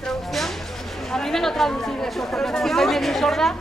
¿Traducción? A mí me lo eso, sorda...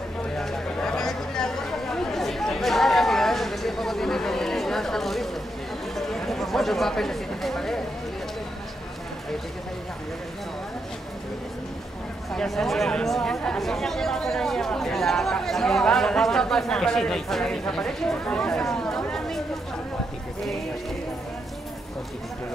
Muchos papeles tienen que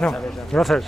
no, gracias.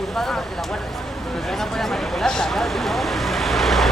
Juzgado porque la guardes. Pero yo no puedo manipularla, claro, si no.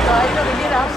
Yo ahí lo que quieras.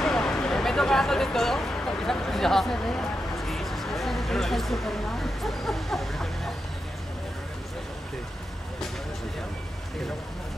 Me meto cagándote todo. Ya.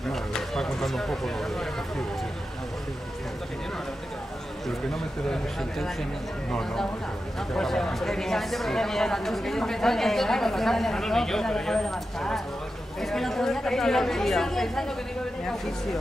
No, le está contando un poco lo castigo, sí. Pero que no me enteré. No, no. Precisamente porque no. Es que pensando no iba a venir a oficio.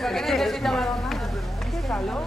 ¿Para qué necesitaba Qué calor.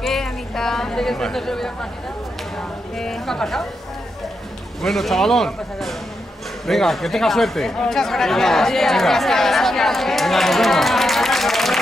¿Qué, Anita? Antes que esto no se lo hubiera imaginado. ¿Qué? ¿Qué ha pasado? Bueno, chavalón. Venga, que tenga suerte. Muchas gracias. Venga, nos vemos.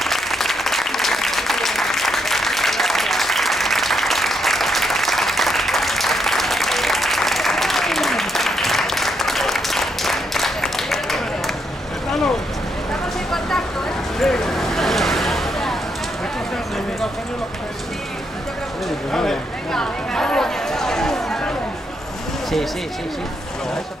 Sí, sí, sí, sí.